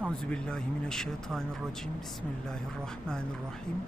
Euzubillahimineşşeytanirracim. Bismillahirrahmanirrahim.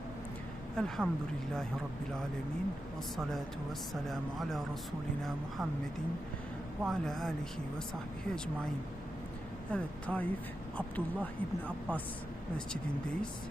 Elhamdülillahi Rabbil alemin. Ve salatu ve selamu ala Resulina Muhammedin ve ala alihi ve sahbihi ecmain. Evet Taif Abdullah İbni Abbas mescidindeyiz.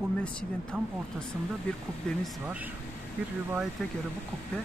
Bu mescidin tam ortasında bir kubbemiz var. Bir rivayete göre bu kubbe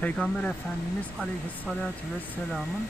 Peygamber Efendimiz Aleyhisselatü Vesselam'ın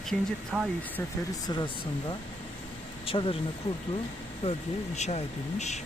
ikinci Taif seferi sırasında çadırını kurduğu bölgeye inşa edilmiş.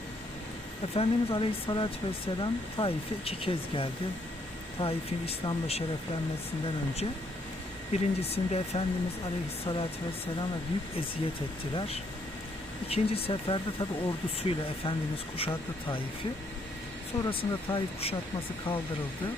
Efendimiz Aleyhisselatü Vesselam Taif'e iki kez geldi. Taif'in İslam'la şereflenmesinden önce birincisinde Efendimiz Aleyhisselatü Vesselam'a büyük eziyet ettiler. İkinci seferde tabi ordusuyla Efendimiz kuşattı Taif'i. Sonrasında Taif kuşatması kaldırıldı.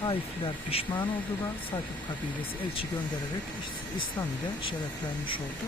Taifliler pişman oldular. Sakip kabilesi elçi göndererek İslam ile şereflenmiş oldu.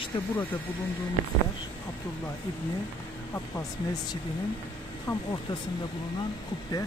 İşte burada bulunduğumuz yer Abdullah İbni Abbas Mescidi'nin tam ortasında bulunan kubbe.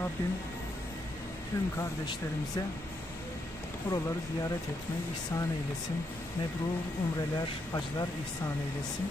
Rabbim tüm kardeşlerimize buraları ziyaret etmeyi ihsan eylesin. Mebrur umreler, haclar ihsan eylesin.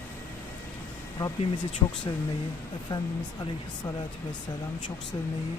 Rabbimizi çok sevmeyi, Efendimiz Aleyhisselatü Vesselam'ı çok sevmeyi,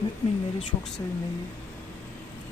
müminleri çok sevmeyi,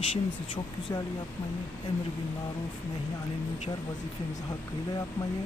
işimizi çok güzel yapmayı, emir bil maruf, nehy anil münker vazifemizi hakkıyla yapmayı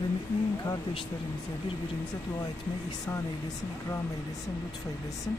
ve mümin kardeşlerimize, birbirimize dua etmeyi ihsan eylesin, ikram eylesin, lütfeylesin.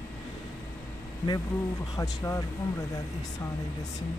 Mebrur haclar, umreler ihsan eylesin.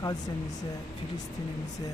Gazze'mize, Filistin'imize,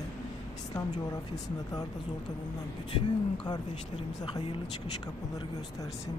İslam coğrafyasında darda zorda bulunan bütün kardeşlerimize hayırlı çıkış kapıları göstersin.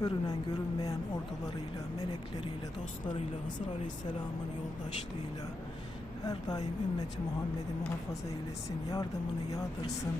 Görünen görünmeyen ordularıyla, melekleriyle, dostlarıyla, Hızır Aleyhisselam'ın yoldaşlığıyla her daim ümmeti Muhammed'i muhafaza eylesin, yardımını yağdırsın,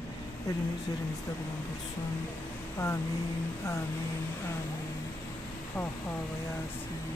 elini üzerimizde bulundursun. Amin, amin, amin. Taha ve Yasin.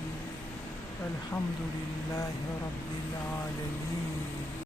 Elhamdülillahi Rabbil alemin.